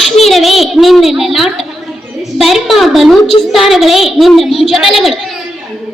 ಕಾಶ್ಮೀರವೇ ನಿನ್ನ ಲಲಾಟ ಬರ್ಮಾ ಬಲೂಚಿಸ್ತಾನಗಳೇ ನಿನ್ನ ಭುಜಬಲಗಳು.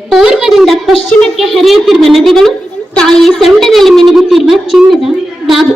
ಪೂರ್ವದಿಂದ ಪಶ್ಚಿಮಕ್ಕೆ ಹರಿಯುತ್ತಿರುವ ನದಿಗಳು, ತಾಯಿಯ ಸೊಂಟದಲ್ಲಿ ಮಿನುಗುತ್ತಿರುವ ಚಿನ್ನದ ಬಾಬು.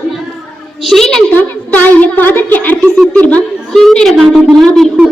ಶ್ರೀಲಂಕಾ ತಾಯಿಯ ಪಾದಕ್ಕೆ ಅರ್ಪಿಸುತ್ತಿರುವ ಸುಂದರವಾದ ಗುಲಾಬಿ ಹೂ.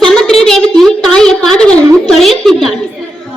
ಸಮುದ್ರ ದೇವತೆಯು ತಾಯಿಯ ಪಾದಗಳನ್ನು ತೊಳೆಯುತ್ತಿದ್ದಾನೆ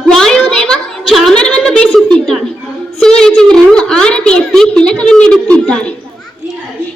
ವಾಯುದೇವ ಚಾಮರವನ್ನು ಬೇಸುತ್ತಿದ್ದಾನೆ ಸೂರ್ಯಚಂದ್ರನು ಆರತಿ ಎತ್ತಿ ತಿಲಕವನ್ನಿಡುತ್ತಿದ್ದಾರೆ.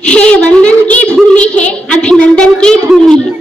हे वंदन की भूमि है अभिनंदन की भूमि है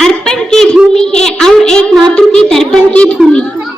अर्पण की भूमि है और एक मातृ की तर्पण की भूमि है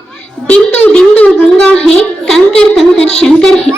बिंदु बिंदु गंगा है कंकर कंकर शंकर है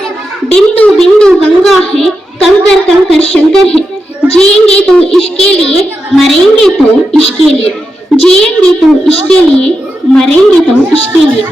बिंदु बिंदु गंगा है कंकर कंकर शंकर है जिएंगे तो इसके लिए मरेंगे तो इसके लिए जिएंगे तो इसके लिए मरेंगे तो इसके लिए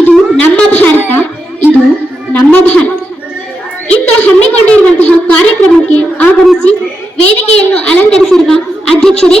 ಇದು ನಮ್ಮ ಭಾರತ ಇದು ನಮ್ಮ ಭಾರತ ಇಂದು ಹಮ್ಮಿಕೊಂಡಿರುವಂತಹ ಕಾರ್ಯಕ್ರಮಕ್ಕೆ ಆಗಮಿಸಿ ವೇದಿಕೆಯನ್ನು ಅಲಂಕರಿಸಿರುವ ಅಧ್ಯಕ್ಷರೇ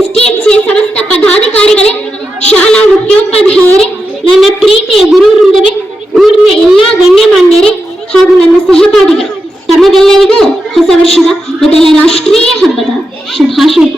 ಎಸ್ಟಿಎಂಸಿಯ ಸಮಸ್ತ ಪದಾಧಿಕಾರಿಗಳೇ, ಶಾಲಾ ಮುಖ್ಯೋಪಾಧ್ಯಾಯರೇ, ನನ್ನ ಪ್ರೀತಿಯ ಗುರು ವೃಂದವೇ ಊರಿನ ಎಲ್ಲಾ ಗಣ್ಯಮಾನ್ಯರೇ ಹಾಗೂ ನನ್ನ ಸಹಪಾಠಿಗಳು. ತಮಗೆಲ್ಲರಿಗೂ ಹೊಸ ವರ್ಷದ ಮೊದಲ ರಾಷ್ಟ್ರೀಯ ಹಬ್ಬದ ಶುಭಾಶಯ.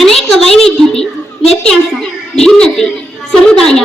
ಅನೇಕ ವೈವಿಧ್ಯತೆ, ವ್ಯತ್ಯಾಸ, ಭಿನ್ನತೆ, ಸಮುದಾಯ,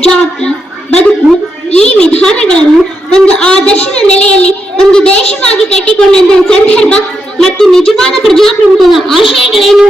ಜಾತಿ, ಬದುಕು ಈ ವಿಧಾನಗಳನ್ನು ಒಂದು ಆದರ್ಶದ ನೆಲೆಯಲ್ಲಿ ಒಂದು ದೇಶವಾಗಿ ಕಟ್ಟಿಕೊಂಡಂತಹ ಸಂದರ್ಭ ಮತ್ತು ನಿಜವಾದ ಪ್ರಜಾಪ್ರಭುತ್ವದ ಆಶಯಗಳೇನು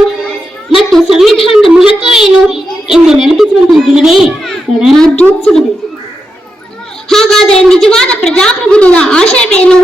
ಮತ್ತು ಸಂವಿಧಾನದ ಮಹತ್ವವೇನು ಎಂದು ನೆನಪಿಸುವಂತಹ ದಿನವೇ ಗಣರಾಜ್ಯೋತ್ಸವ ದಿನ ಹಾಗಾದರೆ ನಿಜವಾದ ಪ್ರಜಾಪ್ರಭುತ್ವದ ಆಶಯವೇನು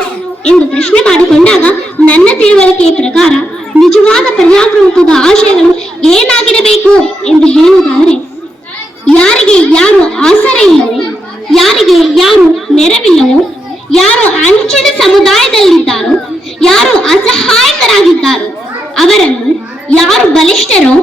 ಎಂದು ಪ್ರಶ್ನೆ ಮಾಡಿಕೊಂಡಾಗ ನನ್ನ ತಿಳುವಳಿಕೆಯ ಪ್ರಕಾರ ನಿಜವಾದ ಪ್ರಜಾಪ್ರಭುತ್ವದ ಆಶಯಗಳು ಏನಾಗಿರಬೇಕು ಎಂದು ಹೇಳುವುದಾದರೆ ಯಾರು ಬಲಿಷ್ಠರೋ,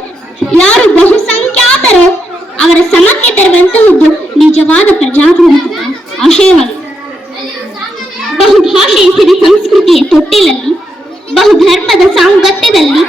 ಯಾರು ಬಹುಸಂಖ್ಯಾತರೋ, ಅವರ ಸಮಕ್ಕೆ ತರುವಂತಹದ್ದು ನಿಜವಾದ ಪ್ರಜಾಪ್ರಭುತ್ವ, ಆಶಯವಾಗಿದೆ. ಬಹುಭಾಷೆಯ ಸಿರಿ ಸಂಸ್ಕೃತಿಯ ತೊಟ್ಟಿಲಲ್ಲಿ, ಬಹುಧರ್ಮದ ಸಾಂಗತ್ಯದಲ್ಲಿ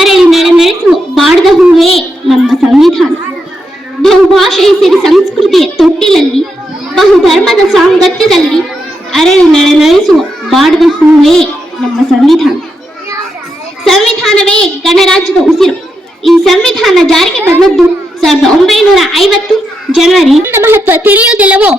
ಅರಳಿ ನಡೆ ನಡೆಸುವ ಬಾಡದ ಹೂವೇ ನಮ್ಮ ಸಂವಿಧಾನ. ಬಹುಭಾಷೆಯ ಸಿರಿ ಸಂಸ್ಕೃತಿಯ ತೊಟ್ಟಿಲಲ್ಲಿ, ಬಹುಧರ್ಮದ ಸಾಂಗತ್ಯದಲ್ಲಿ ಅರಳಿ ನಡೆ ನಡೆಸುವ ಬಾಡದ ಹೂವೇ ನಮ್ಮ ಸಂವಿಧಾನ. ಸಂವಿಧಾನವೇ ಗಣರಾಜ್ಯದ ಉಸಿರು. ಈ ಸಂವಿಧಾನ ಜಾರಿಗೆ ಬಂದದ್ದು ಸಾವಿರದ ಒಂಬೈನೂರ ಐವತ್ತು ಜನವರಿ ಮಹತ್ವ ತಿಳಿಯುವುದಿಲ್ಲವೋ?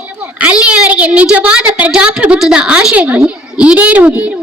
ಅಲ್ಲಿಯವರೆಗೆ ನಿಜವಾದ ಪ್ರಜಾಪ್ರಭುತ್ವದ ಆಶಯಗಳು ಈಡೇರುವುದಿಲ್ಲ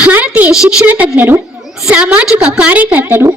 ಭಾರತೀಯ ಶಿಕ್ಷಣ ತಜ್ಞರು, ಸಾಮಾಜಿಕ ಕಾರ್ಯಕರ್ತರು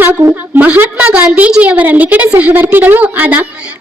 ಹಾಗೂ ಮಹಾತ್ಮ ಗಾಂಧೀಜಿಯವರ ನಿಕಟ ಸಹವರ್ತಿಗಳು ಆದ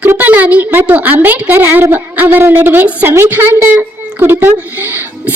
ಕೃಪಲಾನಿ ಮತ್ತು ಅಂಬೇಡ್ಕರ್ ಅವರ ನಡುವೆ ಸಂವಿಧಾನದ ಕುರಿತ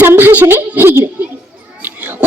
ಸಂಭಾಷಣೆ ಹೀಗಿದೆ.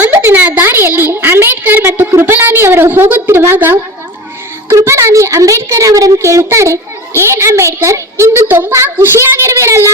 ಒಂದು ದಿನ ದಾರಿಯಲ್ಲಿ ಅಂಬೇಡ್ಕರ್ ಮತ್ತು ಕೃಪಲಾನಿ ಅವರು ಹೋಗುತ್ತಿರುವಾಗ ಕೃಪಲಾನಿ ಅಂಬೇಡ್ಕರ್ ಅವರನ್ನು ಕೇಳುತ್ತಾರೆ, ಏನ್ ಅಂಬೇಡ್ಕರ್, ಇಂದು ತುಂಬಾ ಖುಷಿಯಾಗಿರುವಿರಲ್ಲ?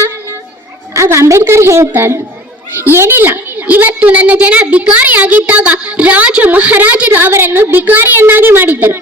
ಆಗ ಅಂಬೇಡ್ಕರ್ ಹೇಳುತ್ತಾರೆ, ಏನಿಲ್ಲ, ಇವತ್ತು ನನ್ನ ಜನ ಬಿಕಾರಿಯಾಗಿದ್ದಾಗ ರಾಜ ಮಹಾರಾಜರು ಅವರನ್ನು ಬಿಕಾರಿಯನ್ನಾಗಿ ಮಾಡಿದ್ದರು.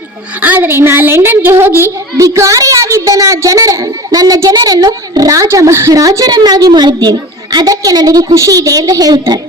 ಆದರೆ ನಾ ಲಂಡನ್ಗೆ ಹೋಗಿ ಬಿಕಾರಿಯಾಗಿದ್ದ ನಾ ಜನರ, ನನ್ನ ಜನರನ್ನು ರಾಜ ಮಹಾರಾಜರನ್ನಾಗಿ ಮಾಡಿದ್ದೇನೆ. ಅದಕ್ಕೆ ನನಗೆ ಖುಷಿ ಇದೆ ಎಂದು ಹೇಳುತ್ತಾರೆ.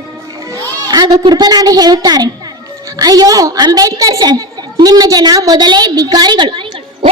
ಆಗ ಕೃಪನಾದ ಹೇಳುತ್ತಾರೆ. ಅಯ್ಯೋ, ಅಂಬೇಡ್ಕರ್ ಸರ್, ನಿಮ್ಮ ಜನ ಮೊದಲೇ ಬಿಕಾರಿಗಳು.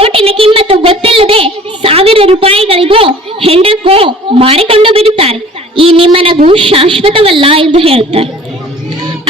ಓಟಿನ ಕಿಮ್ಮತ್ತು ಗೊತ್ತಿಲ್ಲದೆ ಸಾವಿರ ರೂಪಾಯಿಗಳಿಗೋ ಹೆಂಡಕ್ಕೋ ಮಾರಿಕೊಂಡು ಬಿಡುತ್ತಾರೆ. ಈ ನಿಮ್ಮ ನಗು ಶಾಶ್ವತವಲ್ಲ ಎಂದು ಹೇಳುತ್ತಾರೆ.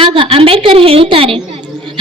ಆಗ ಅಂಬೇಡ್ಕರ್ ಹೇಳುತ್ತಾರೆ,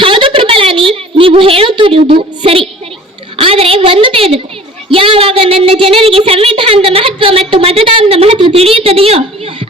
ಹೌದು ಕೃಪಲಾನಿ, ನೀವು ಹೇಳುತ್ತಿರುವುದು ಸರಿ. ಆದರೆ ಒಂದು ತಿಳಿದು ಯಾವಾಗ ನನ್ನ ಜನರಿಗೆ ಸಂವಿಧಾನದ ಮಹತ್ವ ಮತ್ತು ಮತದಾನದ ಮಹತ್ವ ತಿಳಿಯುತ್ತದೆಯೋ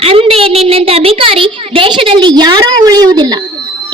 ಅಂದೇ ನಿನ್ನಂತ ಅಧಿಕಾರಿ ದೇಶದಲ್ಲಿ ಯಾರೂ ಉಳಿಯುವುದಿಲ್ಲ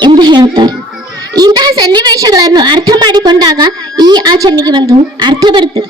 ಎಂದು ಹೇಳುತ್ತಾರೆ. ಇಂತಹ ಸನ್ನಿವೇಶಗಳನ್ನು ಅರ್ಥ ಮಾಡಿಕೊಂಡಾಗ ಈ ಆಚರಣೆಗೆ ಒಂದು ಅರ್ಥ ಬರುತ್ತದೆ.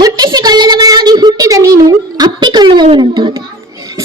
ಮುಟ್ಟಿಸಿಕೊಳ್ಳದವನಾಗಿ ಹುಟ್ಟಿದ ನೀನು ಅಪ್ಪಿಕೊಳ್ಳುವವನಂತಾದ.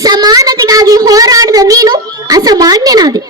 ಸಮಾನತೆಗಾಗಿ ಹೋರಾಡಿದ ನೀನು ಅಸಾಮಾನ್ಯನಾದೆ.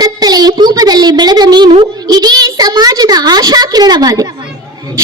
ಕತ್ತಲೆಯ ಕೂಪದಲ್ಲಿ ಬೆಳೆದ ನೀನು ಇಡೀ ಸಮಾಜದ ಆಶಾಕಿರಣವಾದೆ.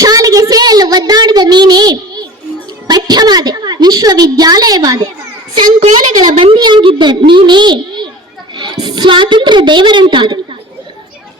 ಶಾಲೆಗೆ ಸೇರಲು ಒದ್ದಾಡಿದ ನೀನೇ ಪಠ್ಯವಾದೆ, ವಿಶ್ವವಿದ್ಯಾಲಯವಾದೆ. ಸಂಕೋಲೆಗಳ ಬಂದಿಯಾಗಿದ್ದ ನೀನೇ ಸ್ವಾತಂತ್ರ್ಯ ದೇವರಂತಾದ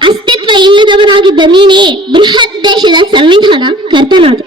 ಅಸ್ತಿತ್ವ ಇಲ್ಲದವರಾಗಿದ್ದ ನೀನೇ ಬೃಹತ್ ದೇಶದ ಸಂವಿಧಾನ ಕರ್ತನಾದ.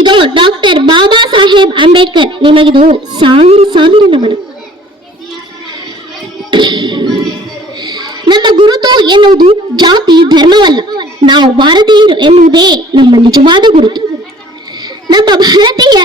ಇದು ಡಾಕ್ಟರ್ ಬಾಬಾ ಸಾಹೇಬ್ ಅಂಬೇಡ್ಕರ್, ನಿಮಗಿದು ಸಾವಿರ ಸಾವಿರ ನಮನ. ನಮ್ಮ ಗುರುತು ಎನ್ನುವುದು ಜಾತಿ ಧರ್ಮವಲ್ಲ, ನಾವು ಭಾರತೀಯರು ಎನ್ನುವುದೇ ನಮ್ಮ ನಿಜವಾದ ಗುರುತು. ನಮ್ಮ ಭಾರತೀಯ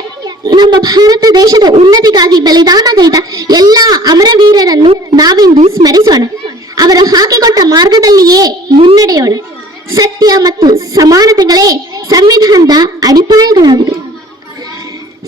ನಮ್ಮ ಭಾರತ ದೇಶದ ಉನ್ನತಿಗಾಗಿ ಬಲಿದಾನಗೈದ ಎಲ್ಲಾ ಅಮರವೀರರನ್ನು ನಾವಿಂದು ಸ್ಮರಿಸೋಣ. ಅವರು ಹಾಕಿಕೊಟ್ಟ ಮಾರ್ಗದಲ್ಲಿಯೇ ಮುನ್ನಡೆಯೋಣ. ಸತ್ಯ ಮತ್ತು ಸಮಾನತೆಗಳೇ ಸಂವಿಧಾನದ ಅಡಿಪಾಯಗಳಾಗಿವೆ.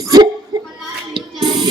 ಸ-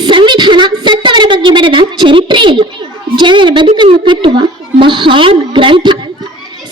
ಸಂವಿಧಾನ ಸತ್ತವರ ಬಗ್ಗೆ ಬರೆದ ಚರಿತ್ರೆಯಲ್ಲಿ ಜನರ ಬದುಕನ್ನು ಕಟ್ಟುವ ಮಹಾನ್ ಗ್ರಂಥ.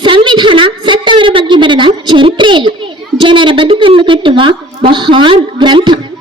ಸಂವಿಧಾನ ಸತ್ತವರ ಬಗ್ಗೆ ಬರೆದ ಚರಿತ್ರೆಯಲ್ಲಿ ಜನರ ಬದುಕನ್ನು ಕಟ್ಟುವ ಮಹಾನ್ ಗ್ರಂಥ.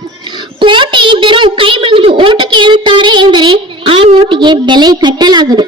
ಕೋಟೆ ಇದ್ದರೂ ಕೈ ಮುಗಿದು ಓಟ ಕೇಳುತ್ತಾರೆ ಎಂದರೆ ಆ ಓಟಿಗೆ ಬೆಲೆ ಕಟ್ಟಲಾಗದು.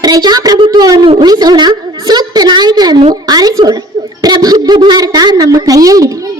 ಪ್ರಜಾಪ್ರಭುತ್ವವನ್ನು ಉಳಿಸೋಣ, ಸೂಕ್ತ ನಾಯಕರನ್ನು ಆರಿಸೋಣ ಪ್ರಬುದ್ಧ ಭಾರತ ನಮ್ಮ ಕೈಯಲ್ಲಿದೆ.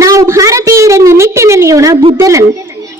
ನಾವು ಭಾರತೀಯರನ್ನು ನಿಟ್ಟಿನಲ್ಲಿಯೋಣ ಬುದ್ಧನನ್ನು.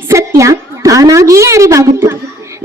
ಸತ್ಯ ತಾನಾಗಿಯೇ ಅರಿವಾಗುತ್ತದೆ.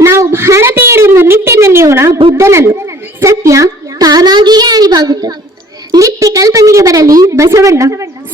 ನಾವು ಭಾರತೀಯರನ್ನು ನಿಟ್ಟಿನಲ್ಲಿಯೋಣ ಬುದ್ಧನನ್ನು. ಸತ್ಯ ತಾನಾಗಿಯೇ ಅರಿವಾಗುತ್ತದೆ. ನಿತ್ಯ ಕಲ್ಪನೆಗೆ ಬರಲಿ ಬಸವಣ್ಣ.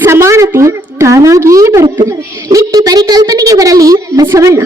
ಸಮಾನತೆ ತಾನಾಗಿಯೇ ಬರುತ್ತದೆ. ನಿತ್ಯ ಪರಿಕಲ್ಪನೆಗೆ ಬರಲಿ ಬಸವಣ್ಣ.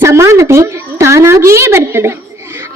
ಸಮಾನತೆ ತಾನಾಗಿಯೇ ಬರುತ್ತದೆ.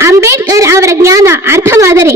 ಅಂಬೇಡ್ಕರ್ ಅವರ ಜ್ಞಾನ ಅರ್ಥವಾದರೆ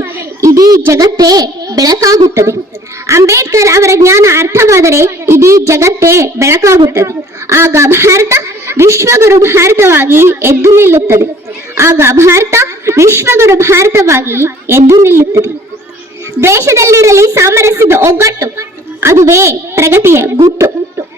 ಇಡೀ ಜಗತ್ತೇ ಬೆಳಕಾಗುತ್ತದೆ. ಅಂಬೇಡ್ಕರ್ ಅವರ ಜ್ಞಾನ ಅರ್ಥವಾದರೆ ಇಡೀ ಜಗತ್ತೇ ಬೆಳಕಾಗುತ್ತದೆ. ಆಗ ಭಾರತ ವಿಶ್ವಗುರು ಭಾರತವಾಗಿ ಎದ್ದು ನಿಲ್ಲುತ್ತದೆ. ಆಗ ಭಾರತ ವಿಶ್ವಗುರು ಭಾರತವಾಗಿ ಎದ್ದು ನಿಲ್ಲುತ್ತದೆ. ದೇಶದಲ್ಲಿರಲಿ ಸಾಮರಸ್ಯದ ಒಗ್ಗಟ್ಟು ಅದುವೇ ಪ್ರಗತಿಯ ಗುಟ್ಟು.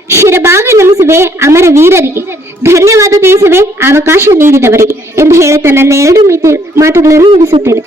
ಶಿರಭಾಗ ನಮಿಸುವೆ ಅಮರ ವೀರರಿಗೆ. ಧನ್ಯವಾದ ತಿಳಿಸುವೆ ಅವಕಾಶ ನೀಡಿದವರಿಗೆ. ಎಂದು ಹೇಳುತ್ತಾ ನನ್ನ ಎರಡು ಮಿತಿ ಮಾತುಗಳನ್ನು ಮುಗಿಸುತ್ತೇನೆ.